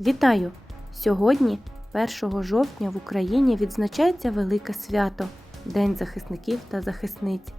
Вітаю! Сьогодні, 1 жовтня, в Україні відзначається велике свято День захисників та захисниць.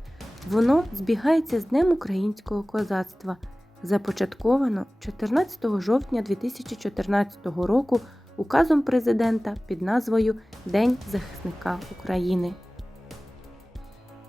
Воно збігається з Днем українського козацтва, започатковано 14 жовтня 2014 року указом президента під назвою День захисника України.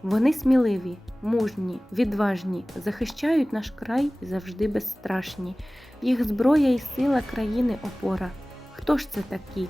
Вони сміливі, мужні, відважні, захищають наш край завжди безстрашні. Їх зброя і сила країни опора. Хто ж це такі?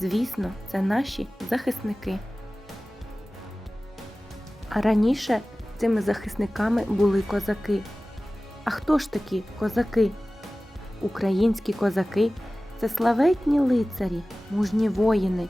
Звісно, це наші захисники. А раніше цими захисниками були козаки. А хто ж такі козаки? Українські козаки це славетні лицарі, мужні воїни.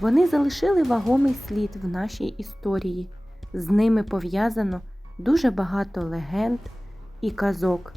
Вони залишили вагомий слід в нашій історії. З ними пов'язано дуже багато легенд і казок.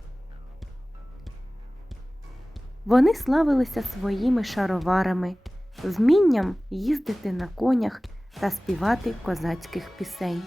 Вони славилися своїми шароварами, вмінням їздити на конях та співати козацьких пісень.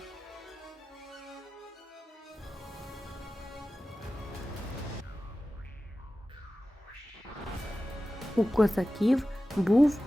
У козаків був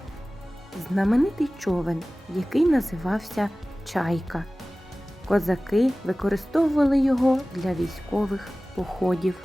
знаменитий човен, який називався Чайка. Козаки використовували його для військових походів.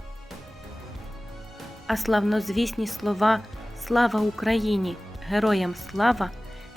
А славнозвісні слова Слава Україні! Героям слава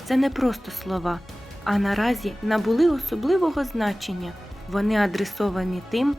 це не просто слова, а наразі набули особливого значення. Вони адресовані тим,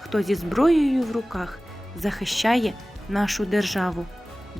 хто зі зброєю в руках захищає нашу державу,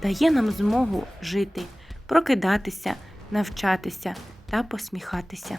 дає нам змогу жити, прокидатися, навчатися та посміхатися.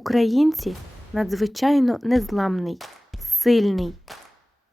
Українці надзвичайно незламний, сильний,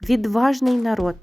відважний народ.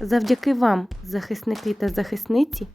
Завдяки вам, захисники та захисниці,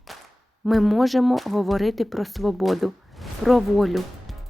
ми можемо говорити про свободу, про волю,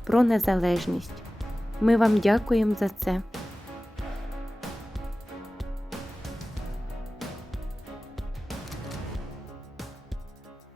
про незалежність. Ми вам дякуємо за це.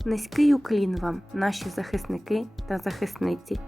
Низький уклін вам, наші захисники та захисниці.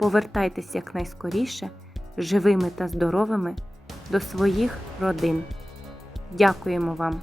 Повертайтесь якнайскоріше, живими та здоровими до своїх родин. Дякуємо вам!